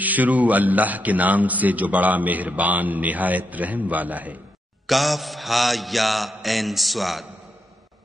शुरू अल्लाह के नाम से जो बड़ा मेहरबान, निहायत रहम वाला है। काफ, हा, या, एन, स्वाद।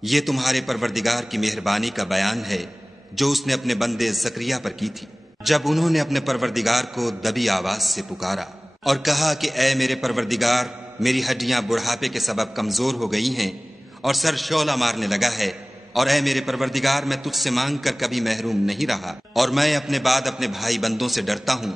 ये तुम्हारे परवरदिगार की मेहरबानी का बयान है, जो उसने अपने बंदे जक्रिया पर की थी। जब उन्होंने अपने परवरदिगार को दबी आवाज़ से पुकारा और कहा कि, ए मेरे परवरदिगार, मेरी हड्डियाँ बुढ़ापे के सबब कमज़ोर हो गई हैं और सर शोला मारने लगा है और ए मेरे परवरदिगार, मैं तुझसे मांग कर कभी महरूम नहीं रहा। और मैं अपने बाद अपने भाई बंदों से डरता हूँ।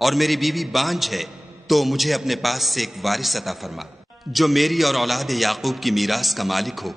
और मेरी बीवी बांझ है तो मुझे अपने पास से एक वारिस अता फरमा, जो मेरी और औलाद याकूब की मीरास का मालिक हो।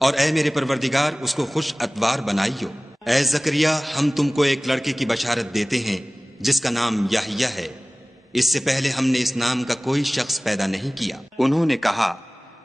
और ए मेरे परवरदिगार, उसको खुश अतवार बनाइयो। ए जकरिया, हम तुमको एक लड़के की बशारत देते हैं, जिसका नाम याहिया है। इससे पहले हमने इस नाम का कोई शख्स पैदा नहीं किया। उन्होंने कहा,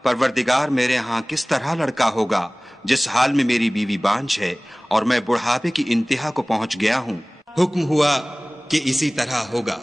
परवरदिगार, मेरे यहाँ किस तरह लड़का होगा? जिस हाल में मेरी बीवी बांझ है और मैं बुढ़ापे की इंतहा को पहुँच गया हूँ, हुक्म हुआ कि इसी तरह होगा।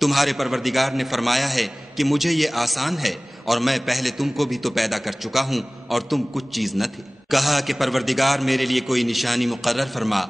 तुम्हारे परवरदिगार ने फरमाया है कि मुझे ये आसान है और मैं पहले तुमको भी तो पैदा कर चुका हूँ और तुम कुछ चीज़ न थे। कहा कि परवरदिगार मेरे लिए कोई निशानी मुकर्र फरमा।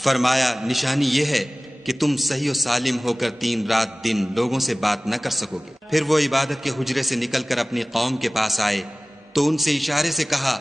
फरमाया, निशानी ये है कि तुम सही और सालिम होकर तीन रात दिन लोगों से बात न कर सकोगे। फिर वो इबादत के हुजरे से निकलकर अपनी कौम के पास आए तो उनसे इशारे से कहा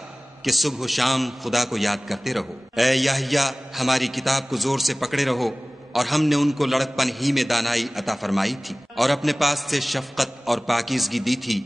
कि सुबह शाम खुदा को याद करते रहो। ए याहिया, हमारी किताब को ज़ोर से पकड़े रहो और हमने उनको लड़कपन ही में दानाई अता फरमाई थी और अपने पास से शफकत और पाकिजगी दी थी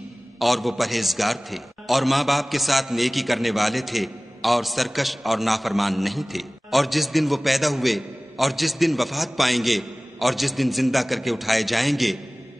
और वो परहेजगार थे और माँ बाप के साथ नेकी करने वाले थे और सरकश और नाफरमान नहीं थे। और जिस दिन वो पैदा हुए और जिस दिन वफात पाएँगे और जिस दिन ज़िंदा करके उठाए जाएँगे,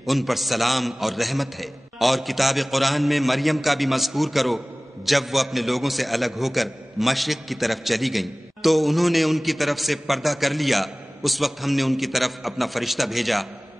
उन पर सलाम और रहमत है। और किताब कुरान में मरियम का भी मजकूर करो जब वो अपने लोगों से अलग होकर मशरक की तरफ़ चली गईं, तो उन्होंने उनकी तरफ़ से पर्दा कर लिया। उस वक्त हमने उनकी तरफ़ अपना फरिश्ता भेजा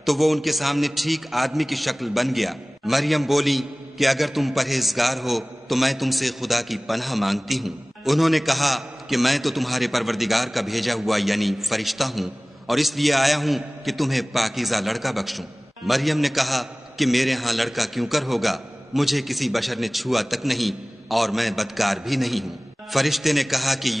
तो वो उनके सामने ठीक आदमी की शक्ल बन गया। मरियम बोली कि अगर तुम परहेजगार हो तो मैं तुमसे खुदा की पनाह मांगती हूँ। उन्होंने कहा कि मैं तो तुम्हारे परवरदिगार का भेजा हुआ यानी फरिश्ता हूँ और इसलिए आया हूँ कि तुम्हें पाकिजा लड़का बख्शूं। मरियम ने कहा कि मेरे यहाँ लड़का क्यों कर होगा? मुझे किसी बशर ने छुआ तक नहीं। और मैं बदकार भी नहीं हूँ। फरिश्ते ने कहा कि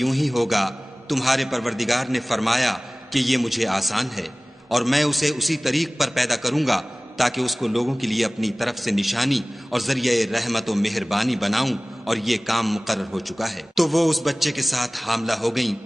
यूँ ही होगा। तुम्हारे परवरदिगार ने फरमाया कि ये मुझे आसान है और मैं उसे उसी तरीक पर पैदा करूँगा ताकि उसको लोगों के लिए अपनी तरफ़ से निशानी और ज़रिए रहमत और मेहरबानी बनाऊँ और ये काम मुकर हो चुका है। तो वो उस बच्चे के साथ हामला हो गई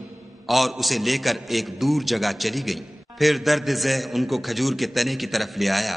और उसे लेकर एक दूर जगह चली गई। फिर दर्द जह उनको खजूर के तने की तरफ़ ले आया।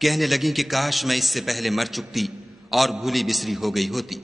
कहने लगी कि काश मैं इससे पहले मर चुकती और भूली बिसरी हो गई होती।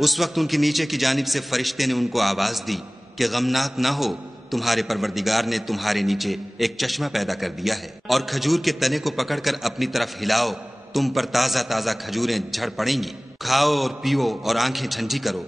उस वक्त उनके नीचे की जानिब से फरिश्ते ने उनको आवाज़ दी कि गमनाक ना हो, तुम्हारे परवरदिगार ने तुम्हारे नीचे एक चश्मा पैदा कर दिया है और खजूर के तने को पकड़कर अपनी तरफ़ हिलाओ, तुम पर ताज़ा ताज़ा खजूरें झड़ पड़ेंगी। खाओ और पियो और आँखें ठंडी करो।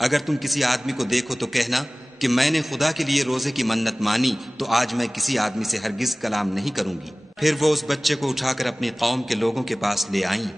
अगर तुम किसी आदमी को देखो तो कहना कि मैंने खुदा के लिए रोज़े की मन्नत मानी तो आज मैं किसी आदमी से हरगिज कलाम नहीं करूँगी। फिर वो उस बच्चे को उठाकर अपनी कौम के लोगों के पास ले आई।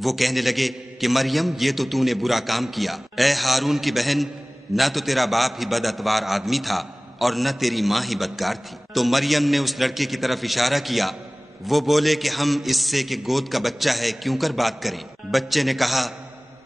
वो कहने लगे कि मरियम, ये तो तूने बुरा काम किया। ए हारून की बहन, न तो तेरा बाप ही बदअतवार आदमी था और न तेरी माँ ही बदकार थी। तो मरियम ने उस लड़के की तरफ़ इशारा किया। वो बोले कि हम इससे के गोद का बच्चा है, क्यों कर बात करें? बच्चे ने कहा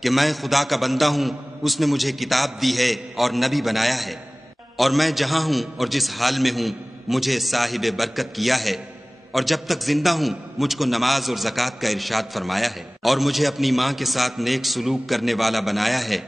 कि मैं खुदा का बंदा हूँ, उसने मुझे किताब दी है और नबी बनाया है। और मैं जहाँ हूँ और जिस हाल में हूँ, मुझे साहिब बरकत किया है। और जब तक ज़िंदा हूँ, मुझको नमाज़ और जक़ात का इरशाद फरमाया है और मुझे अपनी माँ के साथ नेक सलूक करने वाला बनाया है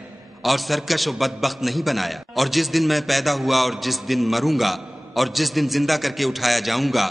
और सरकश और बदबख्त नहीं बनाया। और जिस दिन मैं पैदा हुआ और जिस दिन मरूँगा और जिस दिन ज़िंदा करके उठाया जाऊँगा,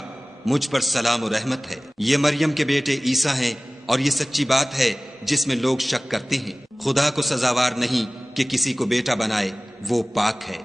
मुझ पर सलाम और रहमत है। ये मरियम के बेटे ईसा हैं और ये सच्ची बात है जिसमें लोग शक करते हैं। खुदा को सजावार नहीं कि किसी को बेटा बनाए, वो पाक है।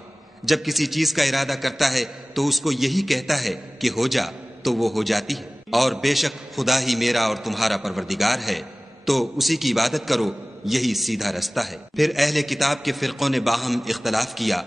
जब किसी चीज़ का इरादा करता है तो उसको यही कहता है कि हो जा। तो वो हो जाती है। और बेशक खुदा ही मेरा और तुम्हारा परवरदिगार है तो उसी की इबादत करो, यही सीधा रास्ता है। फिर अहले किताब के फिरकों ने बाहम इख्तलाफ किया।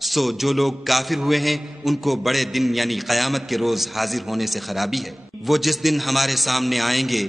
सो जो लोग काफिर हुए हैं, उनको बड़े दिन यानी कयामत के रोज हाजिर होने से खराबी है। वो जिस दिन हमारे सामने आएँगे,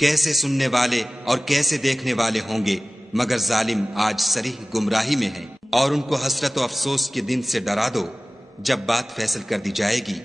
कैसे सुनने वाले और कैसे देखने वाले होंगे, मगर जालिम आज सरीह गुमराही में हैं। और उनको हसरत अफसोस के दिन से डरा दो, जब बात फैसल कर दी जाएगी।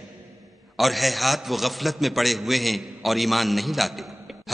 और है हाथ वो गफलत में पड़े हुए हैं और ईमान नहीं लाते।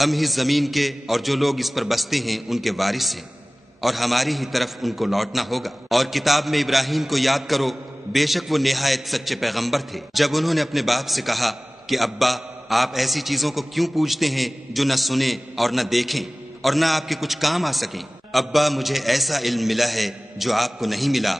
हम ही ज़मीन के और जो लोग इस पर बसते हैं, उनके वारिस हैं। और हमारी ही तरफ़ उनको लौटना होगा। और किताब में इब्राहिम को याद करो, बेशक वो निहायत सच्चे पैगंबर थे। जब उन्होंने अपने बाप से कहा कि, अब्बा, आप ऐसी चीज़ों को क्यों पूछते हैं जो न सुने और न देखें और न आपके कुछ काम आ सकें? अब्बा, मुझे ऐसा इल्म मिला है जो आपको नहीं मिला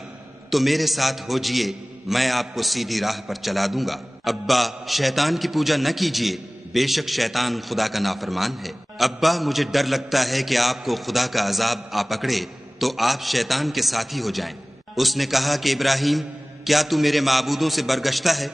तो मेरे साथ हो जिए, मैं आपको सीधी राह पर चला दूँगा। अब्बा, शैतान की पूजा न कीजिए। बेशक शैतान खुदा का नाफरमान है। अब्बा, मुझे डर लगता है कि आपको खुदा का अजाब आ पकड़े तो आप शैतान के साथी हो जाएँ। उसने कहा कि इब्राहिम, क्या तू मेरे माबूदों से बरगश्ता है?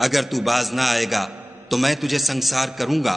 अगर तू बाज ना आएगा तो मैं तुझे संसार करूँगा,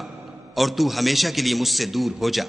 और तू हमेशा के लिए मुझसे दूर हो जा।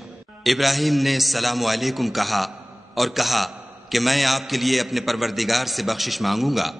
इब्राहिम ने सलाम कहा, और कहा कि मैं आपके लिए अपने परवरदिगार से बख्शिश मांगूँगा।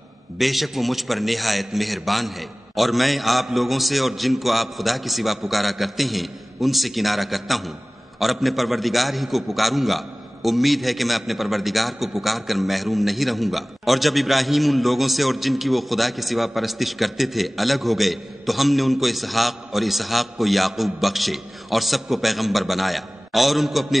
बेशक वो मुझ पर निहायत मेहरबान है। और मैं आप लोगों से और जिनको आप खुदा के सिवा पुकारा करते हैं, उनसे किनारा करता हूँ और अपने परवरदिगार ही को पुकारूँगा। उम्मीद है कि मैं अपने परवरदिगार को पुकार कर महरूम नहीं रहूँगा। और जब इब्राहिम उन लोगों से और जिनकी वो खुदा के सिवा परस्तिश करते थे अलग हो गए तो हमने उनको इसहाक और इसहाक को याकूब बख्शे और सबको पैगंबर बनाया और उनको अपनी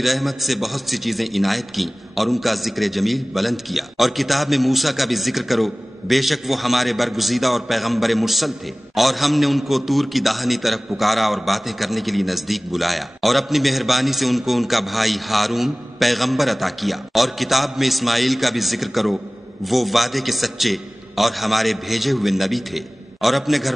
रहमत से बहुत सी चीज़ें इनायत की। और उनका ज़िक्र जमील बुलंद किया। और किताब में मूसा का भी ज़िक्र करो, बेशक वो हमारे बरगुजीदा और पैगंबर मुरसल थे, और हमने उनको तूर की दाहनी तरफ़ पुकारा और बातें करने के लिए नज़दीक बुलाया, और अपनी मेहरबानी से उनको उनका भाई हारून पैगंबर अता किया। और किताब में इस्माइल का भी ज़िक्र करो, वो वादे के सच्चे और हमारे भेजे हुए नबी थे, और अपने घर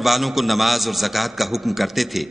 वालों को नमाज़ और जक़ात का हुक्म करते थे,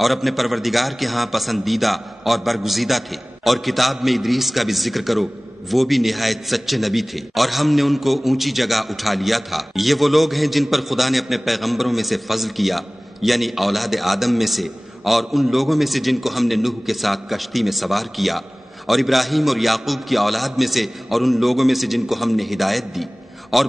और अपने परवरदिगार के यहाँ पसंदीदा और बरगुजीदा थे। और किताब में इदरीस का भी ज़िक्र करो वो भी निहायत सच्चे नबी थे। और हमने उनको ऊँची जगह उठा लिया था। ये वो लोग हैं जिन पर खुदा ने अपने पैगंबरों में से फजल किया, यानी औलाद आदम में से, और उन लोगों में से जिनको हमने नूह के साथ कश्ती में सवार किया, और इब्राहिम और याकूब की औलाद में से, और उन लोगों में से जिनको हमने हिदायत दी, और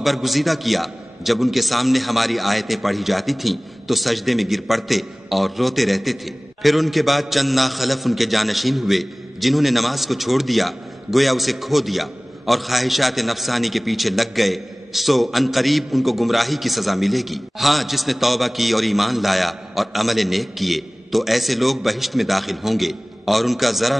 बरगुजीदा किया। जब उनके सामने हमारी आयतें पढ़ी जाती थीं तो सजदे में गिर पड़ते और रोते रहते थे। फिर उनके बाद चंद नाखलफ उनके जानशीन हुए, जिन्होंने नमाज़ को छोड़ दिया गोया उसे खो दिया और ख्वाहिशात नफसानी के पीछे लग गए, सो अनकरीब उनको गुमराही की सजा मिलेगी। हाँ जिसने तौबा की और ईमान लाया और अमल नेक किए तो ऐसे लोग बहिश्त में दाखिल होंगे और उनका जरा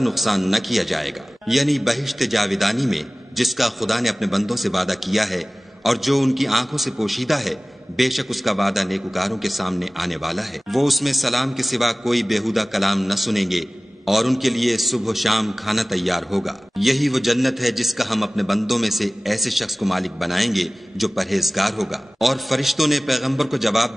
नुकसान न किया जाएगा। यानी बहिश्त जाविदानी में, जिसका खुदा ने अपने बंदों से वादा किया है और जो उनकी आँखों से पोशीदा है, बेशक उसका वादा नेकुकारों के सामने आने वाला है। वो उसमें सलाम के सिवा कोई बेहुदा कलाम न सुनेंगे और उनके लिए सुबह शाम खाना तैयार होगा। यही वो जन्नत है जिसका हम अपने बंदों में से ऐसे शख्स को मालिक बनाएँगे जो परहेजगार होगा। और फरिश्तों ने पैगंबर को जवाब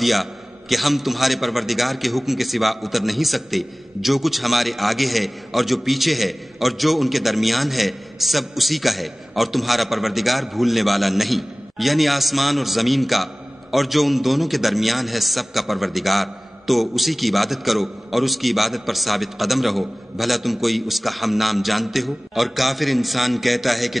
दिया कि हम तुम्हारे परवरदिगार के हुक्म के सिवा उतर नहीं सकते। जो कुछ हमारे आगे है और जो पीछे है और जो उनके दरमियान है, सब उसी का है और तुम्हारा परवरदिगार भूलने वाला नहीं। यानी आसमान और ज़मीन का और जो उन दोनों के दरमियान है सबका परवरदिगार। तो उसी की इबादत करो और उसकी इबादत पर साबित कदम रहो। भला तुम कोई उसका हम नाम जानते हो? और काफिर इंसान कहता है कि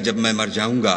जब मैं मर जाऊँगा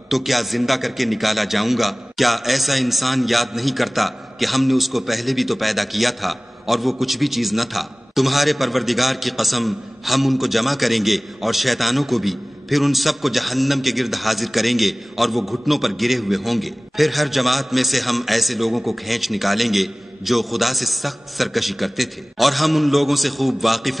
तो क्या ज़िंदा करके निकाला जाऊँगा? क्या ऐसा इंसान याद नहीं करता कि हमने उसको पहले भी तो पैदा किया था और वो कुछ भी चीज़ न था? तुम्हारे परवरदिगार की कसम, हम उनको जमा करेंगे और शैतानों को भी, फिर उन सबको जहन्नम के गिर्द हाजिर करेंगे और वो घुटनों पर गिरे हुए होंगे। फिर हर जमात में से हम ऐसे लोगों को खींच निकालेंगे जो खुदा से सख्त सरकशी करते थे। और हम उन लोगों से खूब वाकिफ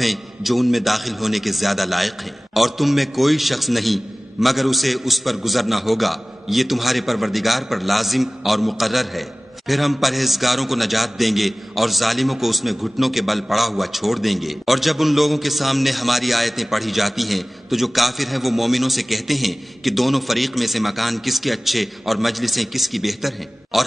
हैं जो उनमें दाखिल होने के ज़्यादा लायक हैं। और तुम में कोई शख्स नहीं, मगर उसे उस पर गुजरना होगा। ये तुम्हारे परवरदिगार पर लाजिम और मुकर्र है। फिर हम परहेजगारों को नजात देंगे और जालिमों को उसमें घुटनों के बल पड़ा हुआ छोड़ देंगे। और जब उन लोगों के सामने हमारी आयतें पढ़ी जाती हैं तो जो काफिर हैं वो मोमिनों से कहते हैं कि दोनों फरीक में से मकान किसके अच्छे और मजलिसें किसकी बेहतर हैं। और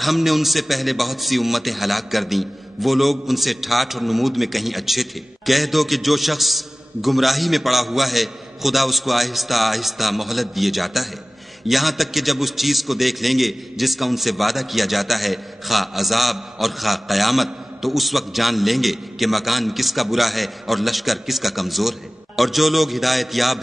हमने उनसे पहले बहुत सी उम्मतें हलाक कर दी। वो लोग उनसे ठाठ और नमूद में कहीं अच्छे थे। कह दो कि जो शख्स गुमराही में पड़ा हुआ है, खुदा उसको आहिस्ता आहिस्ता मोहलत दिए जाता है। यहाँ तक कि जब उस चीज़ को देख लेंगे जिसका उनसे वादा किया जाता है, खा अजाब और खा कयामत तो उस वक्त जान लेंगे कि मकान किसका बुरा है और लश्कर किसका कमज़ोर है। और जो लोग हिदायत याब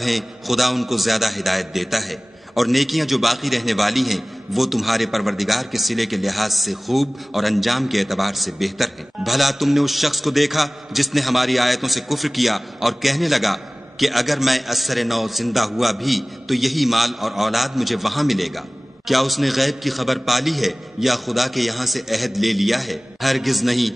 हैं, खुदा उनको ज़्यादा हिदायत देता है। और नेकियाँ जो बाकी रहने वाली हैं, वो तुम्हारे परवरदिगार के सिले के लिहाज से खूब और अंजाम के एतबार से बेहतर है। भला तुमने उस शख्स को देखा जिसने हमारी आयतों से कुफ्र किया और कहने लगा कि अगर मैं असर नौ ज़िंदा हुआ भी तो यही माल और औलाद मुझे वहाँ मिलेगा। क्या उसने गैब की खबर पाली है, या खुदा के यहाँ से अहद ले लिया है? हरगिज नहीं,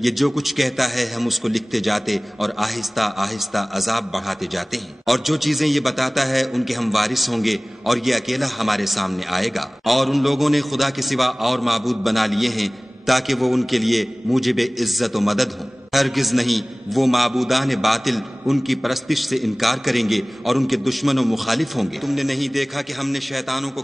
ये जो कुछ कहता है, हम उसको लिखते जाते और आहिस्ता आहिस्ता अजाब बढ़ाते जाते हैं। और जो चीज़ें ये बताता है, उनके हम वारिस होंगे, और ये अकेला हमारे सामने आएगा। और उन लोगों ने खुदा के सिवा और मबूद बना लिए हैं, ताकि वो उनके लिए मुजिब इज़्ज़त व मदद हों। हरगिज नहीं, वो माबूदान बातिल उनकी परस्तिश से इनकार करेंगे और उनके दुश्मनों मुखालिफ होंगे। तुमने नहीं देखा कि हमने शैतानों को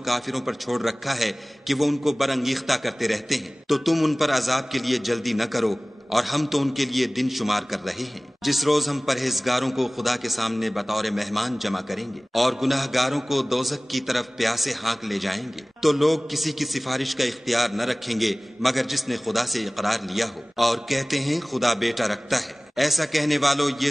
काफिरों पर छोड़ रखा है कि वो उनको बरंगीख्ता करते रहते हैं? तो तुम उन पर अजाब के लिए जल्दी न करो और हम तो उनके लिए दिन शुमार कर रहे हैं। जिस रोज हम परहेजगारों को खुदा के सामने बतौर मेहमान जमा करेंगे और गुनाहगारों को दोजक की तरफ़ प्यासे हाँक ले जाएँगे तो लोग किसी की सिफारिश का इख्तियार न रखेंगे, मगर जिसने खुदा से इकरार लिया हो और कहते हैं, खुदा बेटा रखता है। ऐसा कहने वालों, ये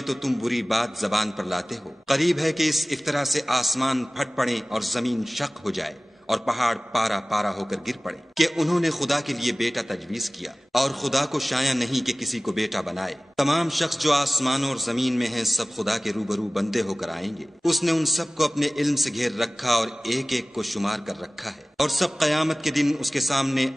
तो तुम बुरी बात जबान पर लाते हो। करीब है कि इस इफ्तरा से आसमान फट पड़े और ज़मीन शक हो जाए और पहाड़ पारा पारा होकर गिर पड़े कि उन्होंने खुदा के लिए बेटा तजवीज किया और खुदा को शाया नहीं कि किसी को बेटा बनाए। तमाम शख्स जो आसमानों और ज़मीन में हैं, सब खुदा के रूबरू बंदे होकर आएँगे। उसने उन सबको अपने इल्म से घेर रखा और एक एक को शुमार कर रखा है और सब कयामत के दिन उसके सामने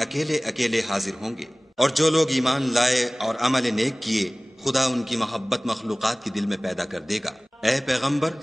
अकेले अकेले हाजिर होंगे। और जो लोग ईमान लाए और अमल नेक किए खुदा उनकी मोहब्बत मखलूक़ात के दिल में पैदा कर देगा। ए पैगंबर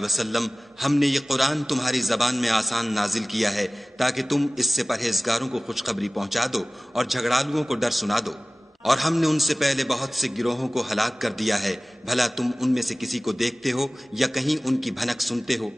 वसल्लम, हमने ये कुरान तुम्हारी जबान में आसान नाजिल किया है, ताकि तुम इससे परहेजगारों को खुशखबरी पहुँचा दो और झगड़ालुओं को डर सुना दो। और हमने उनसे पहले बहुत से गिरोहों को हलाक कर दिया है, भला तुम उनमें से किसी को देखते हो या कहीं उनकी भनक सुनते हो।